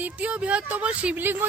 দ্বিতীয় বৃহত্তম শিবলিঙ্গ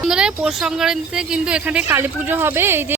বন্ধুরা পৌষ সংক্রান্তিতে কিন্তু এখানে কালী পুজো হবে, এই যে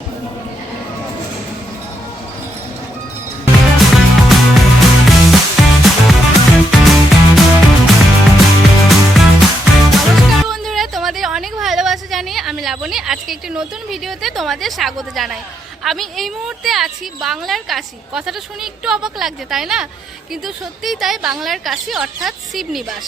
অনেক ভালোবাসা জানিয়ে আমি লাবণী। আজকে একটি নতুন ভিডিওতে তোমাদের স্বাগত জানাই। আমি এই মুহূর্তে আছি বাংলার কাশি। কথাটা শুনে একটু অবাক লাগছে, তাই না? কিন্তু সত্যিই তাই বাংলার কাশি, অর্থাৎ শিবনিবাস।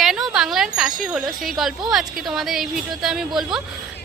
কেন বাংলার কাশি হলো সেই গল্পও আজকে তোমাদের এই ভিডিওতে আমি বলব।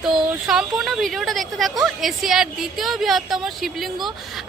তো সম্পূর্ণ ভিডিওটা দেখতে থাকো। এশিয়ার দ্বিতীয় বৃহত্তম শিবলিঙ্গ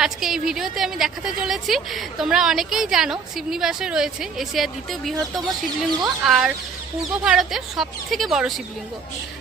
আজকে এই ভিডিওতে আমি দেখাতে চলেছি। তোমরা অনেকেই জানো শিবনিবাসে রয়েছে এশিয়ার দ্বিতীয় বৃহত্তম শিবলিঙ্গ আর পূর্ব ভারতের সব থেকে বড় শিবলিঙ্গ।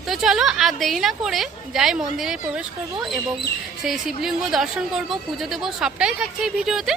তো চলো আর দেরি না করে যাই মন্দিরে প্রবেশ করব এবং সেই শিবলিঙ্গ দর্শন করব, পুজো দেবো, সবটাই থাকছে এই ভিডিওতে।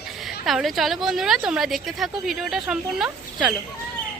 তাহলে চলো বন্ধুরা, তোমরা দেখতে থাকো ভিডিওটা সম্পূর্ণ। চলো।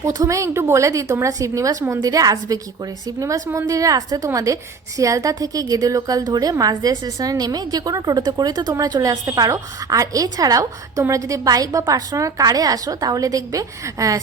প্রথমে একটু বলে দিই, তোমরা শিবনিবাস মন্দিরে আসবে কি করে? শিবনিবাস মন্দিরে আসতে তোমাদের শিয়ালদা থেকে গেদে লোকাল ধরে মাঝদিয়া স্টেশনে নেমে যে কোনো টোটোতে করেই তো তোমরা চলে আসতে পারো। আর এছাড়াও তোমরা যদি বাইক বা পার্সোনাল কারে আসো, তাহলে দেখবে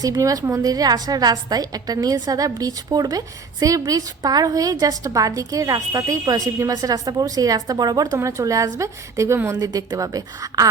শিবনিবাস মন্দিরে আসার রাস্তায় একটা নীল সাদা ব্রিজ পড়বে। সেই ব্রিজ পার হয়ে জাস্ট বাদিকে রাস্তাতেই শিবনিবাসের রাস্তা পড়বে। সেই রাস্তা বরাবর তোমরা চলে আসবে, দেখবে মন্দির দেখতে পাবে।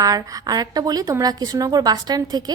আর আর একটা বলি, তোমরা কৃষ্ণনগর বাস স্ট্যান্ড থেকে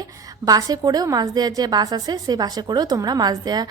বাসে করেও মাঝদিয়ার যে বাস আছে, সেই বাসে করেও তোমরা মাছ দেয়া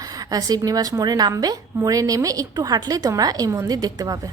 শিবনিবাস মোড়ে নামবে। মোড়ে নেমে একটু হাঁটলেই তোমরা এই মন্দির দেখতে পাবে।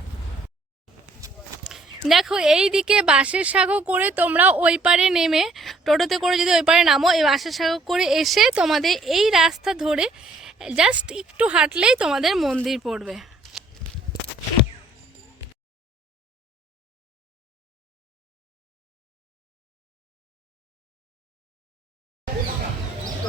দেখো এই দিকে বাসের সাগর করে তোমরা ওই পারে নেমে, টোটোতে করে যদি ওই পারে নামো, এই বাসের সাগর করে এসে তোমাদের এই রাস্তা ধরে জাস্ট একটু হাঁটলেই তোমাদের মন্দির পড়বে।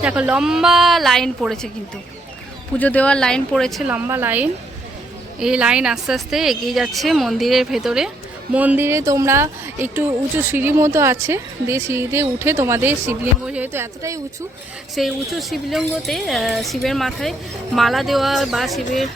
দেখো, লম্বা লাইন পড়েছে কিন্তু। পুজো দেওয়ার লাইন পড়েছে, লম্বা লাইন। এই লাইন আস্তে আস্তে এগিয়ে যাচ্ছে মন্দিরের ভেতরে। মন্দিরে তোমরা একটু উঁচু সিঁড়ি মতো আছে, দিয়ে সিঁড়িতে উঠে তোমাদের শিবলিঙ্গ যেহেতু এতটাই উঁচু, সেই উঁচু শিবলিঙ্গতে শিবের মাথায় মালা দেওয়া বা শিবের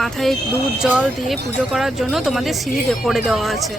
মাথায় দুধ, জল দিয়ে পুজো করার জন্য তোমাদের সিঁড়ি করে দেওয়া আছে।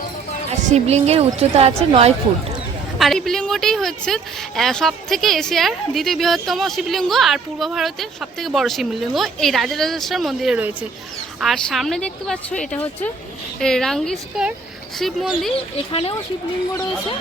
আর শিবলিঙ্গের উচ্চতা আছে নয় ফুট। আর শিবলিঙ্গটাই হচ্ছে সব থেকে এশিয়ার দ্বিতীয় বৃহত্তম শিবলিঙ্গ আর পূর্ব ভারতের সব থেকে বড় শিবলিঙ্গ এই রাজরাজেশ্বর মন্দিরে রয়েছে। আর সামনে দেখতে পাচ্ছ এটা হচ্ছে রাঙ্গিস্কার শিব মন্দির। এখানেও শিবলিঙ্গ রয়েছে।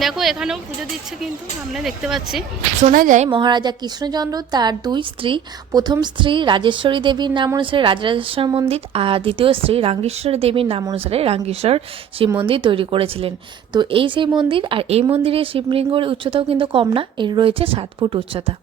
দেখো এখানেও পুজো দিচ্ছে কিন্তু সামনে দেখতে পাচ্ছি। শোনা যায় মহারাজা কৃষ্ণচন্দ্র তার দুই স্ত্রী প্রথম স্ত্রী রাজেশ্বরী দেবীর নাম অনুসারে রাজরাজেশ্বর মন্দির আর দ্বিতীয় স্ত্রী রাঙ্গেশ্বরী দেবীর নাম অনুসারে রাঙ্গেশ্বর শিব মন্দির তৈরি করেছিলেন। তো এই সেই মন্দির আর এই মন্দিরের শিবলিঙ্গের উচ্চতাও কিন্তু কম না এর রয়েছে সাত ফুট উচ্চতা।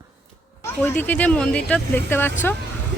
ওইদিকে যে মন্দিরটা দেখতে পাচ্ছ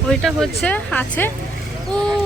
ওইটা হচ্ছে আছে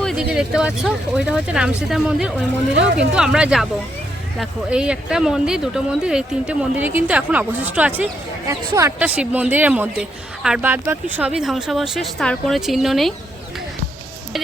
ওইদিকে দেখতে পাচ্ছ ওইটা হচ্ছে রামসীতার মন্দির ওই মন্দিরেও কিন্তু আমরা যাব। দেখো, এই একটা মন্দির, দুটো মন্দির, এই তিনটে মন্দিরে কিন্তু এখন অবশিষ্ট আছে একশো আটটা শিব মন্দিরের মধ্যে। আর বাদ বাকি সবই ধ্বংসাবশেষ, তার কোনো চিহ্ন নেই।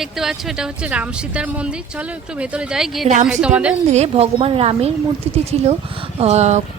দেখতে পাচ্ছ এটা হচ্ছে রাম সীতার মন্দির। চলো একটু ভেতরে যাই গিয়ে রাম তোমাদের। মন্দিরে ভগবান রামের মূর্তিটি ছিল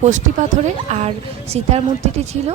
কোষ্ঠী পাথরের আর সীতার মূর্তিটি ছিল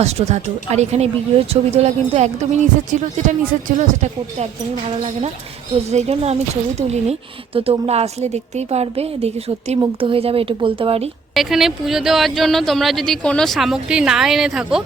অষ্টধাতুর আর এখানে বিগ্রহের ছবি তোলা কিন্তু একদমই নিষেধ ছিল। যেটা নিষেধ ছিল সেটা করতে একদমই ভালো লাগে না। তো সেই জন্য আমি ছবি তুলিনি। তো তোমরা আসলে দেখতেই পারবে দেখে সত্যিই মুগ্ধ হয়ে যাবে এটা বলতে পারি। এখানে পুজো দেওয়ার জন্য তোমরা যদি কোনো সামগ্রী না এনে থাকো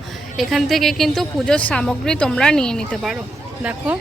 এখান থেকে কিন্তু পুজোর সামগ্রী তোমরা নিয়ে নিতে পারো। দেখো।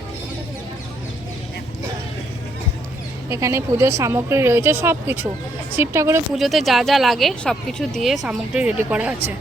এখানে পুজোর সামগ্রী রয়েছে সব কিছু শিব ঠাকুরের পুজোতে যা যা লাগে সব কিছু দিয়ে সামগ্রী রেডি করা আছে।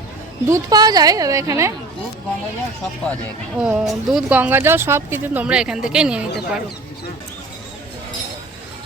দুধ পাওয়া যায় দাদা এখানে? দুধ গঙ্গা জল সব পাওয়া যায় ও দুধ গঙ্গা জল সব কিছু তোমরা এখান থেকে নিয়ে নিতে পারো।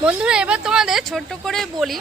বন্ধুরা এবার তোমাদের ছোট্ট করে বলি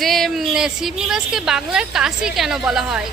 যে শিবনিবাসকে বাংলার কাশি কেন বলা হয়?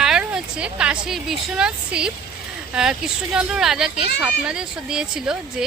কারণ হচ্ছে কাশীর বিশ্বনাথ শিব কৃষ্ণচন্দ্র রাজাকে স্বপ্নাদেশ দিয়েছিল যে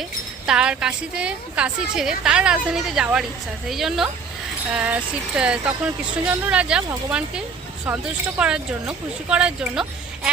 তার কাশিতে, কাশি ছেড়ে তার রাজধানীতে যাওয়ার ইচ্ছা। সেই জন্য তখন কৃষ্ণচন্দ্র রাজা ভগবানকে সন্তুষ্ট করার জন্য, খুশি করার জন্য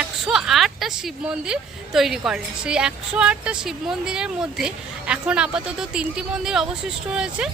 একশো আটটা শিব মন্দির তৈরি করেন। সেই একশো আটটা শিব মন্দিরের মধ্যে এখন আপাতত তিনটি মন্দির অবশিষ্ট রয়েছে।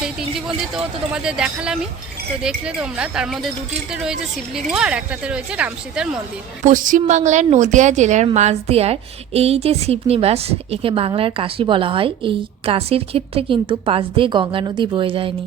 সেই তিনটি মন্দির তো তো তোমাদের দেখালামই। তো দেখলে তোমরা, তার মধ্যে দুটিতে রয়েছে শিবলিঙ্গ আর একটাতে রয়েছে রামসীতার মন্দির। পশ্চিমবাংলার নদিয়া জেলার মাঝদিয়ার এই যে শিবনিবাস, একে বাংলার কাশি বলা হয়। এই কাশির ক্ষেত্রে কিন্তু পাশ দিয়ে গঙ্গা নদী বয়ে যায়নি,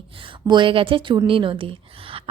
বয়ে গেছে চূর্ণী নদী।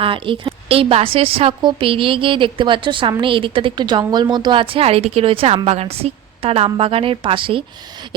আর এখানে এই বাঁশের সাঁকো পেরিয়ে গিয়ে দেখতে পাচ্ছ, সামনে এদিকটাতে একটু জঙ্গল মতো আছে, আর এদিকে রয়েছে আমবাগান। ঠিক তার আমবাগানের পাশেই।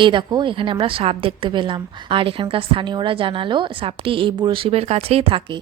এই দেখো, এখানে আমরা সাপ দেখতে পেলাম। আর এখানকার স্থানীয়রা জানালো, সাপটি এই বুড়ো শিবের কাছেই থাকে।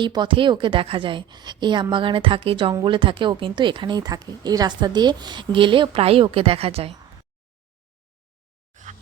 এই পথেই ওকে দেখা যায়। এই আমবাগানে থাকে, জঙ্গলে থাকে, ও কিন্তু এখানেই থাকে। এই রাস্তা দিয়ে গেলে প্রায়ই ওকে দেখা যায়।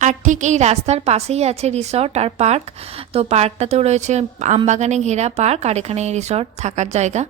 আর ঠিক এই রাস্তার পাশেই আছে রিসর্ট আর পার্ক। তো পার্কটাতেও রয়েছে আমবাগানে ঘেরা পার্ক, আর এখানে রিসর্ট থাকার জায়গা।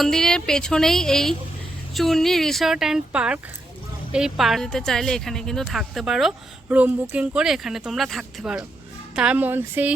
মন্দিরের পেছনেই এই চূর্ণি রিসর্ট অ্যান্ড পার্ক। এই পার্ক দিতে চাইলে এখানে কিন্তু থাকতে পারো। রুম বুকিং করে এখানে তোমরা থাকতে পারো। তার মন, সেই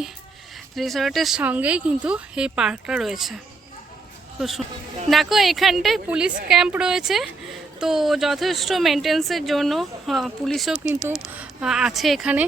রিসর্টের সঙ্গেই কিন্তু এই পার্কটা রয়েছে। দেখো, এখানটায় পুলিশ ক্যাম্প রয়েছে। তো যথেষ্ট মেনটেন্সের জন্য পুলিশও কিন্তু আছে এখানে।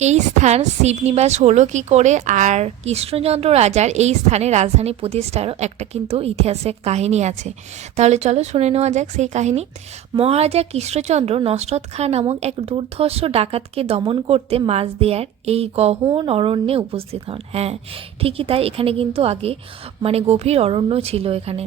এই স্থান শিবনিবাস হলো কি করে? আর কৃষ্ণচন্দ্র রাজার এই স্থানে রাজধানী প্রতিষ্ঠারও একটা কিন্তু ইতিহাসের কাহিনী আছে। তাহলে চলো শুনে নেওয়া যাক সেই কাহিনী। মহারাজা কৃষ্ণচন্দ্র নসরত খাঁ নামক এক দুর্ধর্ষ ডাকাতকে দমন করতে মাছ দেয়ার এই গহন অরণ্যে উপস্থিত হন। হ্যাঁ ঠিকই তাই। এখানে কিন্তু আগে মানে গভীর অরণ্য ছিল এখানে।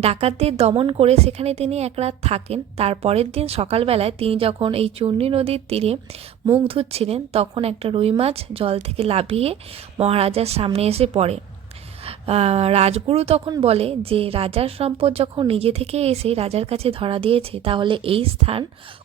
ডাকাতদের দমন করে সেখানে তিনি এক রাত থাকেন। তারপরের দিন সকালবেলায় তিনি যখন এই চূর্ণী নদীর তীরে মুখ ধুচ্ছিলেন, তখন একটা রুই মাছ জল থেকে লাফিয়ে মহারাজার সামনে এসে পড়ে। রাজগুরু তখন বলে যে, রাজার সম্পদ যখন নিজে থেকে এসে রাজার কাছে ধরা দিয়েছে, তাহলে এই স্থান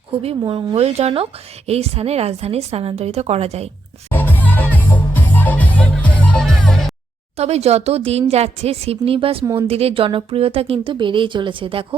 খুবই মঙ্গলজনক। এই স্থানে রাজধানী স্থানান্তরিত করা যায়। তবে যত দিন যাচ্ছে, শিবনিবাস মন্দিরের জনপ্রিয়তা কিন্তু বেড়েই চলেছে। দেখো,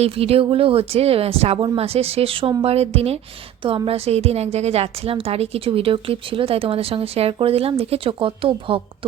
এই ভিডিওগুলো হচ্ছে শ্রাবণ মাসের শেষ সোমবারের দিনে তো আমরা সেই দিন এক জায়গায় যাচ্ছিলাম, তারই কিছু ভিডিও ক্লিপ ছিল, তাই তোমাদের সঙ্গে শেয়ার করে দিলাম। দেখেছ কত ভক্ত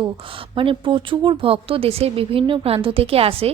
মানে প্রচুর ভক্ত দেশের বিভিন্ন প্রান্ত থেকে আসে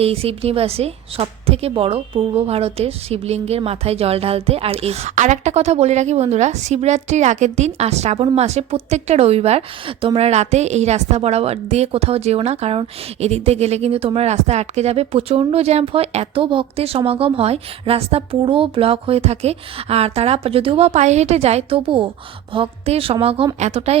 এই শিবনিবাসে। সব থেকে বড় পূর্ব ভারতের শিবলিঙ্গের মাথায় জল ঢালতে আর আর একটা কথা বলে রাখি বন্ধুরা, শিবরাত্রির আগের দিন আর শ্রাবণ মাসে প্রত্যেকটা রবিবার তোমরা রাতে এই রাস্তা বরাবর দিয়ে কোথাও যেও না, কারণ এদিক দিয়ে গেলে কিন্তু তোমরা রাস্তায় আটকে যাবে। প্রচণ্ড জ্যাম্প হয়, এত ভক্তের সমাগম হয়, রাস্তা পুরো ব্লক হয়ে থাকে। আর তারা যদিও বা পায়ে হেঁটে যায়, তবুও ভক্তের সমাগম এতটাই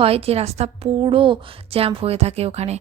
হয় যে রাস্তা পুরো জ্যাম্প হয়ে থাকে ওখানে।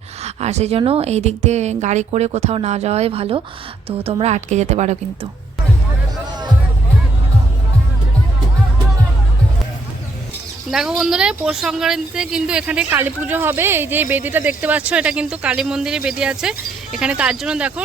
আর সেই জন্য এই দিক দিয়ে গাড়ি করে কোথাও না যাওয়াই ভালো। তো তোমরা আটকে যেতে পারো কিন্তু। দেখো বন্ধুরা, পৌষ সংক্রান্তিতে কিন্তু এখানে কালী পুজো হবে। এই যে বেদিটা দেখতে পাচ্ছ, এটা কিন্তু কালী মন্দিরে বেদি আছে। এখানে তার জন্য দেখো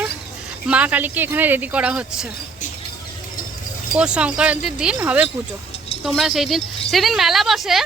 মা কালীকে এখানে রেডি করা হচ্ছে। পৌষ সংক্রান্তির দিন হবে পুজো। তোমরা সেই দিন সেদিন মেলা বসে।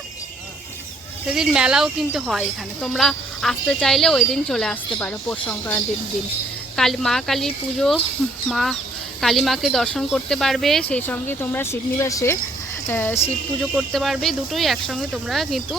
সেদিন মেলাও কিন্তু হয় এখানে। তোমরা আসতে চাইলে ওই দিন চলে আসতে পারো পৌষ সংক্রান্তির দিন। কালী, মা কালীর পুজো, মা কালী মাকে দর্শন করতে পারবে। সেই সঙ্গে তোমরা শিবনিবাসে শিব পুজো করতে পারবে, দুটোই একসঙ্গে তোমরা কিন্তু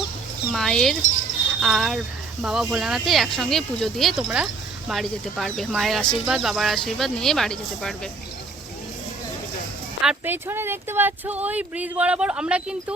মায়ের আর বাবা ভোলানাথে একসঙ্গে পুজো দিয়ে তোমরা বাড়ি যেতে পারবে। মায়ের আশীর্বাদ, বাবার আশীর্বাদ নিয়ে বাড়ি যেতে পারবে। আর পেছনে দেখতে পাচ্ছ ওই ব্রিজ বরাবর আমরা কিন্তু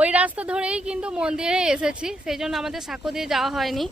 ওই রাস্তা ধরেই কিন্তু মন্দিরে এসেছি, সেই জন্য আমাদের সাঁকো দিয়ে যাওয়া হয়নি।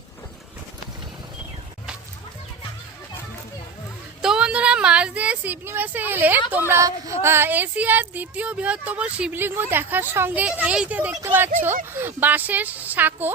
বন্ধুরা, মাছ দিয়ে শিবনিবাসে এলে তোমরা এশিয়ার দ্বিতীয় বৃহত্তম শিবলিঙ্গ দেখার সঙ্গে এই যে দেখতে পাচ্ছ, বাঁশের সাঁকো,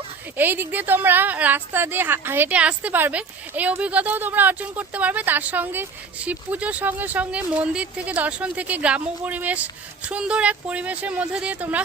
এই দিক দিয়ে তোমরা রাস্তা দিয়ে হেঁটে আসতে পারবে। এই অভিজ্ঞতাও তোমরা অর্জন করতে পারবে। তার সঙ্গে শিব পুজোর সঙ্গে সঙ্গে মন্দির থেকে, দর্শন থেকে গ্রাম্য পরিবেশ, সুন্দর এক পরিবেশের মধ্যে দিয়ে তোমরা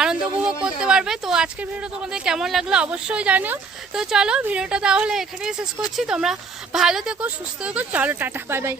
আনন্দ উপভোগ করতে পারবে। তো আজকের ভিডিওটা তোমাদের কেমন লাগল অবশ্যই জানিও। তো চলো, ভিডিওটা তাহলে এখানেই শেষ করছি। তোমরা ভালো থেকো, সুস্থ থেকো। চলো, টাটা বাই বাই